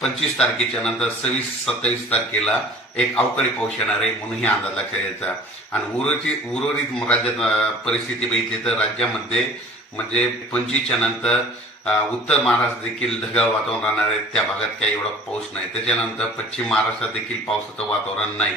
पंचवीस तारखेच्या नंतर सव्वीस सत्तावीस तारखेला एक अवकाळी पाऊस येणार आहे म्हणून ही अंदाज लक्षात यायचा आणि उर्वरित उर्वरित राज्यात परिस्थिती बघितली तर राज्यामध्ये म्हणजे पंचवीसच्या नंतर उत्तर महाराष्ट्र देखील ढगाळ वातावरण राहणार आहे. त्या भागात काही एवढा पाऊस नाही. त्याच्यानंतर पश्चिम महाराष्ट्रात देखील पावसाचं वातावरण नाही.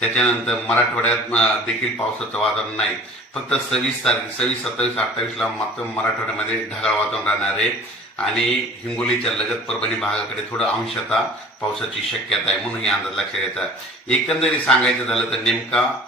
त्याच्यानंतर मराठवाड्यात देखील पावसाचं वातावरण नाही. फक्त सव्वीस तारीख सव्वीस सत्तावीस अठ्ठावीसला मात्र मराठवाड्यामध्ये ढगाळ वातावरण राहणार आहे. आणि हिंगोलीच्या लगत परभणी भागाकडे थोडं अंशता पावसाची शक्यता आहे म्हणून हे अंदाज लक्षात येतात एकंदरीत सांगायचं झालं तर नेमका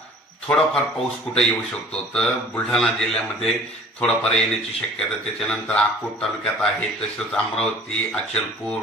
थोडाफार पाऊस कुठे येऊ शकतो? तर बुलढाणा जिल्ह्यामध्ये थोडाफार येण्याची शक्यता त्याच्यानंतर अकोट तालुक्यात आहे तसंच अमरावती अचलपूर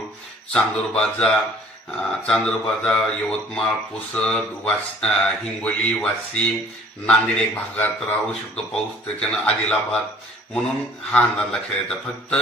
चांदूरबाजा बाजार चांदूरबाजा यवतमाळ पुसद वास हिंगोली वाशिम नांदेड एक भागात राहू शकतो पाऊस त्याच्यानं आदिलाबाद. म्हणून हा अंदाज लक्षात येतो फक्त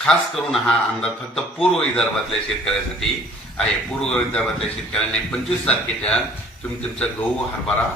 खास करून हा अंदाज फक्त पूर्व विदर्भातल्या शेतकऱ्यासाठी आहे. पूर्व विदर्भातल्या शेतकऱ्यांनी पंचवीस तारखेच्या तुम्ही तुमचा गहू हरभरा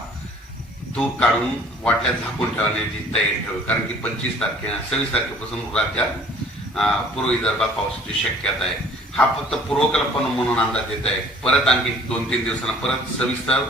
तूप काढून वाटल्यात झाकून ठेवण्याची तयारी ठेवा. कारण की पंचवीस तारखे सव्वीस तारखेपासून राज्यात पूर्व विदर्भात पावसाची शक्यता आहे. हा फक्त पूर्वकल्पना म्हणून अंदाज देत आहे परत आणखी दोन तीन दिवसांना परत सविस्तर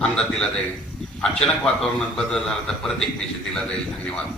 अंदाज दिला जाईल. अचानक वातावरणात बदल झाला तर परत एक मेसेज दिला जाईल. धन्यवाद.